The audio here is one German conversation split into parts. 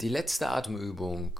Die letzte Atemübung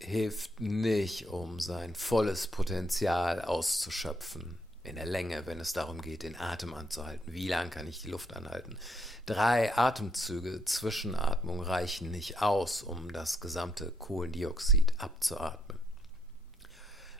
hilft nicht, um sein volles Potenzial auszuschöpfen in der Länge, wenn es darum geht, den Atem anzuhalten. Wie lang kann ich die Luft anhalten? Drei Atemzüge Zwischenatmung reichen nicht aus, um das gesamte Kohlendioxid abzuatmen.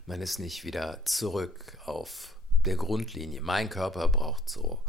Man ist nicht wieder zurück auf der Grundlinie. Mein Körper braucht so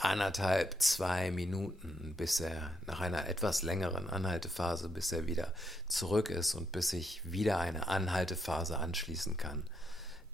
anderthalb, zwei Minuten, bis er nach einer etwas längeren Anhaltephase, bis er wieder zurück ist und bis ich wieder eine Anhaltephase anschließen kann,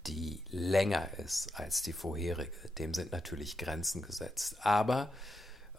die länger ist als die vorherige. Dem sind natürlich Grenzen gesetzt. Aber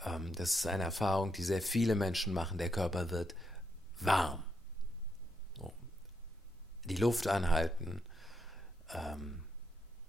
ähm, das ist eine Erfahrung, die sehr viele Menschen machen. Der Körper wird warm. Die Luft anhalten, ähm,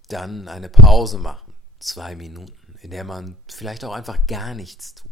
dann eine Pause machen, zwei Minuten, in der man vielleicht auch einfach gar nichts tut.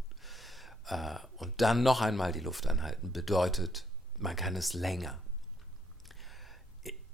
Äh, und dann noch einmal die Luft anhalten, bedeutet, man kann es länger.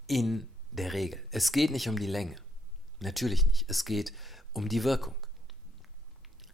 In der Regel. Es geht nicht um die Länge. Natürlich nicht. Es geht um die Wirkung.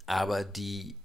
Aber die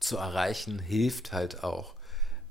zu erreichen hilft halt auch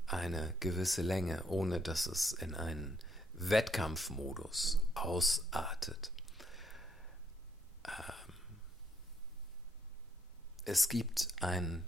eine gewisse Länge, ohne dass es in einen Wettkampfmodus ausartet. Es gibt einen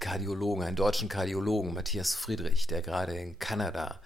Kardiologen, einen deutschen Kardiologen, Matthias Friedrich, der gerade in Kanada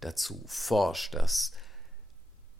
dazu forscht, dass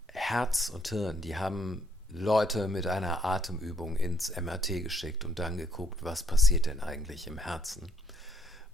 Herz und Hirn, die haben Leute mit einer Atemübung ins MRT geschickt und dann geguckt, was passiert denn eigentlich im Herzen.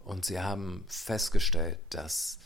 Und sie haben festgestellt, dass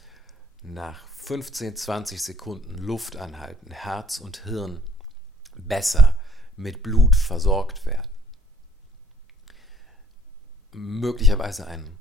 nach 15, 20 Sekunden Luft anhalten, Herz und Hirn besser mit Blut versorgt werden. Möglicherweise ein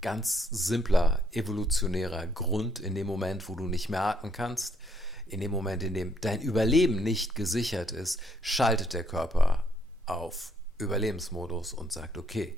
ganz simpler evolutionärer Grund in dem Moment, wo du nicht mehr atmen kannst, in dem Moment, in dem dein Überleben nicht gesichert ist, schaltet der Körper auf Überlebensmodus und sagt, okay,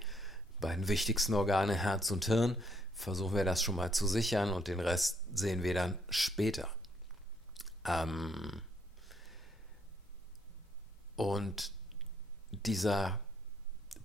beiden wichtigsten Organe, Herz und Hirn, versuchen wir das schon mal zu sichern und den Rest sehen wir dann später. Ähm und dieser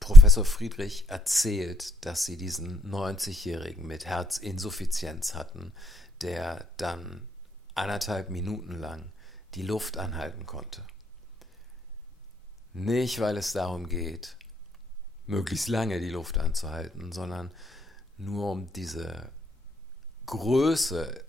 Professor Friedrich erzählt, dass sie diesen 90-Jährigen mit Herzinsuffizienz hatten, der dann anderthalb Minuten lang die Luft anhalten konnte. Nicht, weil es darum geht, möglichst lange die Luft anzuhalten, sondern nur um diese Größe,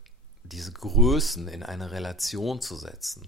diese Größen in eine Relation zu setzen.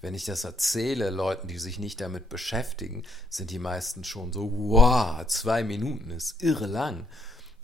Wenn ich das erzähle, Leuten, die sich nicht damit beschäftigen, sind die meisten schon so, wow, zwei Minuten ist irre lang.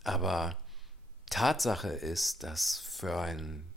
Aber Tatsache ist, dass für einen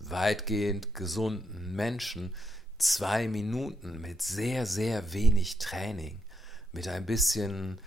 weitgehend gesunden Menschen zwei Minuten mit sehr, sehr wenig Training, mit ein bisschen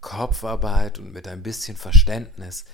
Kopfarbeit und mit ein bisschen Verständnis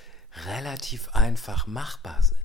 relativ einfach machbar sind.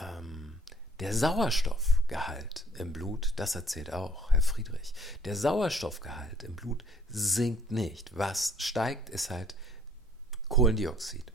Ähm, der Sauerstoffgehalt im Blut, das erzählt auch Herr Friedrich, der Sauerstoffgehalt im Blut sinkt nicht. Was steigt, ist halt Kohlendioxid.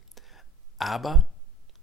Aber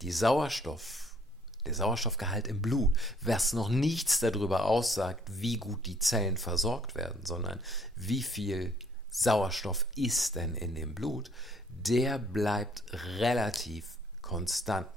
die Sauerstoff, der Sauerstoffgehalt im Blut, was noch nichts darüber aussagt, wie gut die Zellen versorgt werden, sondern wie viel Sauerstoff ist denn in dem Blut, der bleibt relativ konstant.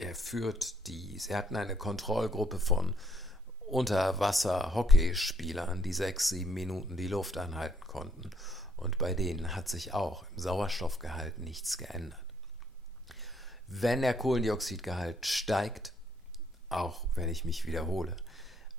Er führt die, sie hatten eine Kontrollgruppe von Unterwasser-Hockeyspielern, die sechs, sieben Minuten die Luft anhalten konnten. Und bei denen hat sich auch im Sauerstoffgehalt nichts geändert wenn der Kohlendioxidgehalt steigt, auch wenn ich mich wiederhole,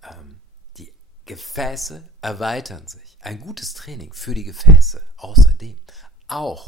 ähm, die Gefäße erweitern sich. Ein gutes Training für die Gefäße außerdem. Auch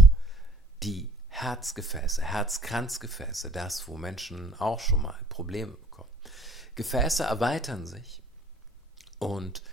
die Herzgefäße, Herzkranzgefäße, das, wo Menschen auch schon mal Probleme bekommen. Gefäße erweitern sich und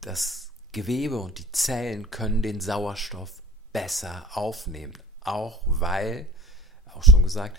das Gewebe und die Zellen können den Sauerstoff besser aufnehmen, auch weil auch schon gesagt,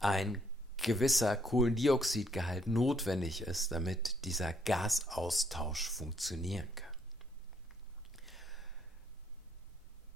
ein gewisser Kohlendioxidgehalt notwendig ist, damit dieser Gasaustausch funktionieren kann.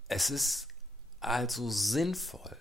Es ist also sinnvoll,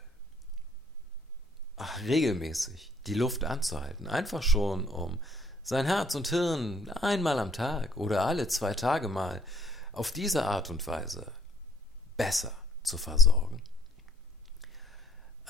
regelmäßig die Luft anzuhalten, einfach schon, um sein Herz und Hirn einmal am Tag oder alle zwei Tage mal auf diese Art und Weise besser zu versorgen.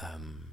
Ähm,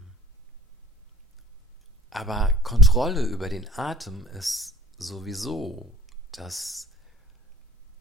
Aber Kontrolle über den Atem ist sowieso das,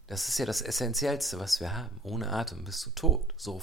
das ist ja das Essentiellste, was wir haben. Ohne Atem bist du tot. So,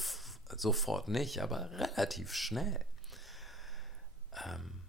sofort nicht, aber relativ schnell. Ähm,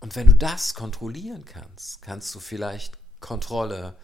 und wenn du das kontrollieren kannst, kannst du vielleicht Kontrolle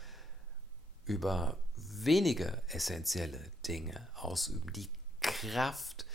über wenige essentielle Dinge ausüben. Die Kraft,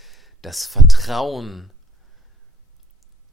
das Vertrauen,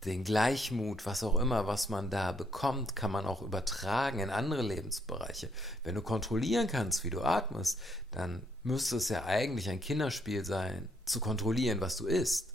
den Gleichmut, was auch immer, was man da bekommt, kann man auch übertragen in andere Lebensbereiche. Wenn du kontrollieren kannst, wie du atmest, dann müsste es ja eigentlich ein Kinderspiel sein, zu kontrollieren, was du isst.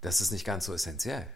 Das ist nicht ganz so essentiell.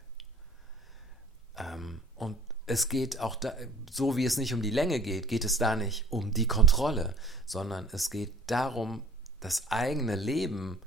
Ähm, und es geht auch da, so wie es nicht um die Länge geht, geht es da nicht um die Kontrolle, sondern es geht darum, das eigene Leben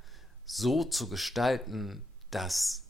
so zu gestalten, dass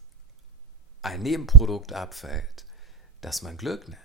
ein Nebenprodukt abfällt, das man Glück nennt.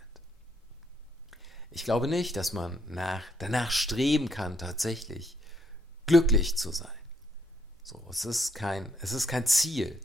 Ich glaube nicht, dass man nach, danach streben kann, tatsächlich glücklich zu sein. So, es, ist kein, es ist kein Ziel,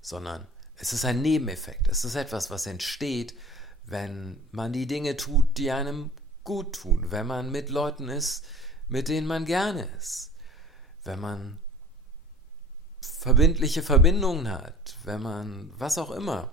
sondern es ist ein Nebeneffekt. Es ist etwas, was entsteht, wenn man die Dinge tut, die einem gut tun, wenn man mit Leuten ist, mit denen man gerne ist, wenn man verbindliche Verbindungen hat, wenn man was auch immer.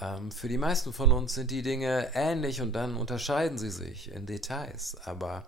Ähm, für die meisten von uns sind die Dinge ähnlich und dann unterscheiden sie sich in Details. Aber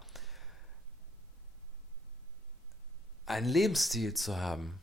einen Lebensstil zu haben,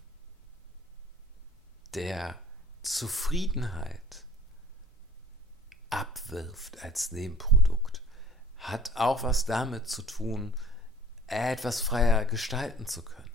der Zufriedenheit abwirft als Nebenprodukt, hat auch was damit zu tun, etwas freier gestalten zu können.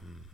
Ähm,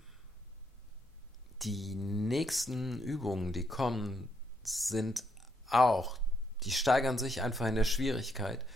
die nächsten Übungen, die kommen, sind auch, die steigern sich einfach in der Schwierigkeit,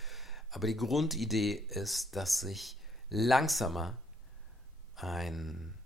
aber die Grundidee ist, dass sich langsamer ein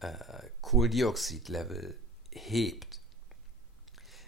äh, Kohlendioxidlevel hebt.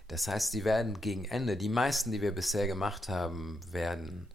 Das heißt, die werden gegen Ende, die meisten, die wir bisher gemacht haben, werden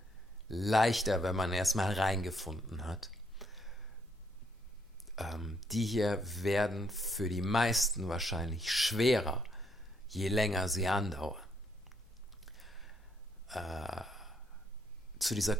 leichter, wenn man erstmal reingefunden hat. Ähm, die hier werden für die meisten wahrscheinlich schwerer, je länger sie andauern. Äh, zu dieser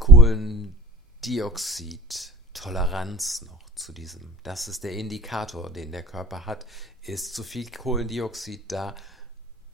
Kohlendioxid-Toleranz noch, zu diesem, das ist der Indikator, den der Körper hat, ist zu viel Kohlendioxid da,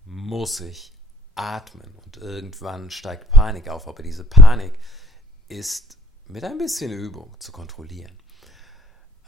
muss ich atmen und irgendwann steigt Panik auf, aber diese Panik ist mit ein bisschen Übung zu kontrollieren.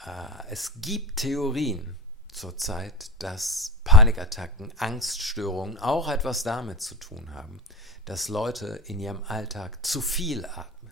Äh, es gibt Theorien zurzeit, dass Panikattacken, Angststörungen auch etwas damit zu tun haben, dass Leute in ihrem Alltag zu viel atmen.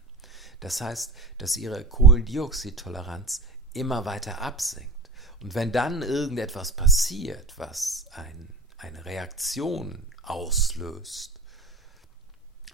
Das heißt, dass ihre Kohlendioxidtoleranz immer weiter absinkt. Und wenn dann irgendetwas passiert, was ein eine Reaktion auslöst,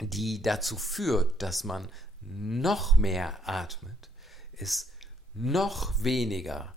die dazu führt, dass man noch mehr atmet, ist noch weniger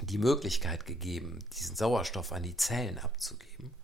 die Möglichkeit gegeben, diesen Sauerstoff an die Zellen abzugeben.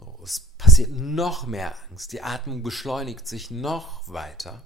So, es passiert noch mehr Angst, die Atmung beschleunigt sich noch weiter.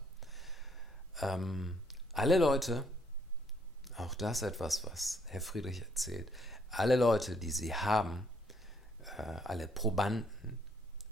Ähm, alle Leute, auch das etwas, was Herr Friedrich erzählt, alle Leute, die sie haben, äh, alle Probanden,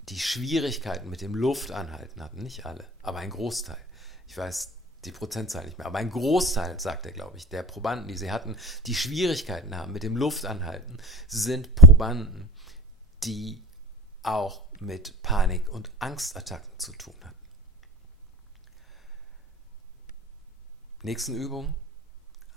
die Schwierigkeiten mit dem Luftanhalten hatten, nicht alle, aber ein Großteil. Ich weiß die Prozentzahl nicht mehr, aber ein Großteil, sagt er, glaube ich, der Probanden, die sie hatten, die Schwierigkeiten haben mit dem Luftanhalten, sind Probanden, die auch mit Panik- und Angstattacken zu tun hatten. Nächsten Übung.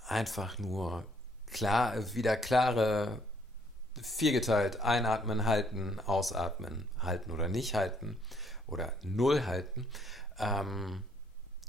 Einfach nur klar, wieder klare, viergeteilt, einatmen, halten, ausatmen, halten oder nicht halten oder null halten. Ähm,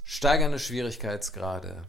steigernde Schwierigkeitsgrade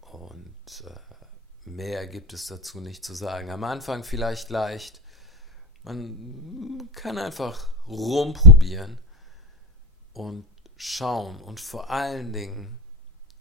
und äh, mehr gibt es dazu nicht zu sagen. Am Anfang vielleicht leicht. Man kann einfach rumprobieren und schauen und vor allen Dingen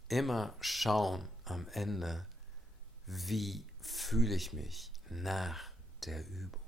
immer schauen am Ende, wie fühle ich mich nach der Übung?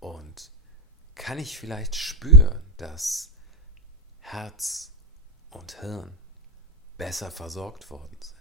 Und kann ich vielleicht spüren, dass Herz und Hirn besser versorgt worden sind?